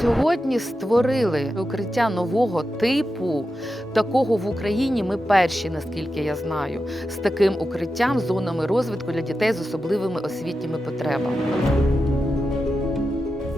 Сьогодні створили укриття нового типу. Такого в Україні ми перші, наскільки я знаю, з таким укриттям, зонами розвитку для дітей з особливими освітніми потребами.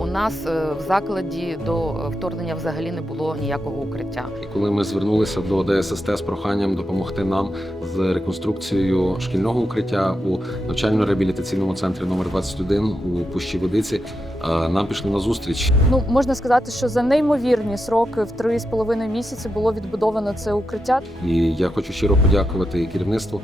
У нас е, в закладі до е, вторгнення взагалі не було ніякого укриття. І коли ми звернулися до ДССТ з проханням допомогти нам з реконструкцією шкільного укриття у навчально-реабілітаційному центрі номер 21 у Пущі Водиці, е, нам пішли на зустріч. Ну можна сказати, що за неймовірні сроки в три з половиною місяці було відбудовано це укриття. І я хочу щиро подякувати і керівництву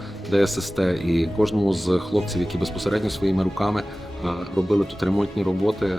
ДССТ, і кожному з хлопців, які безпосередньо своїми руками робили тут ремонтні роботи.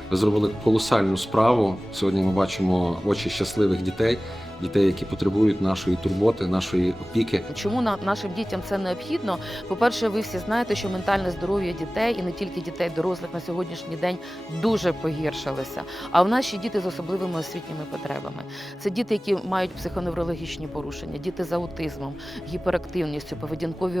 Зробили колосальну справу. Сьогодні ми бачимо очі щасливих дітей, дітей, які потребують нашої турботи, нашої опіки. Чому на- нашим дітям це необхідно? По-перше, ви всі знаєте, що ментальне здоров'я дітей і не тільки дітей, дорослих на сьогоднішній день дуже погіршилося. А в ще діти з особливими освітніми потребами. Це діти, які мають психоневрологічні порушення, діти з аутизмом, гіперактивністю, поведінкові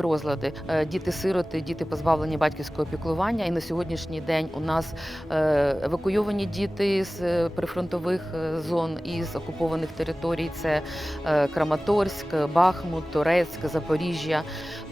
розлади, е, діти-сироти, діти позбавлені батьківського піклування. І на сьогоднішній день у нас е, евакуйовані діти з е, прифронтових зон і з окупованих територій. Це е, Краматорськ, Бахмут, Торецьк, Запоріжжя.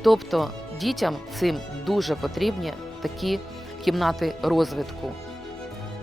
Тобто дітям цим дуже потрібні такі кімнати розвитку.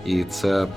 І це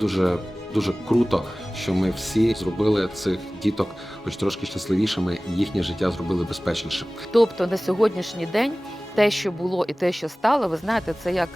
дуже дуже круто, що ми всі зробили цих діток, хоч трошки щасливішими, і їхнє життя зробили безпечнішим. Тобто на сьогоднішній день те, що було і те, що стало, ви знаєте, це як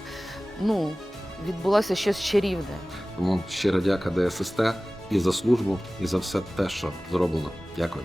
ну відбулося щось чарівне. Тому щира дяка ДССТ і за службу, і за все те, що зроблено. Дякую.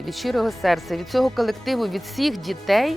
Від щирого серця, від цього колективу, від всіх дітей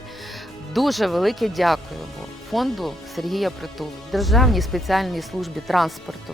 дуже велике дякуємо фонду Сергія Притули, Державній спеціальній службі транспорту,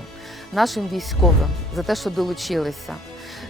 нашим військовим за те, що долучилися.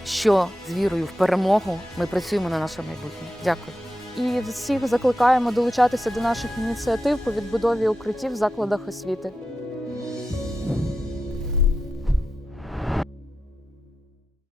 Що з вірою в перемогу ми працюємо на наше майбутнє. Дякую. І всіх закликаємо долучатися до наших ініціатив по відбудові укриттів в закладах освіти.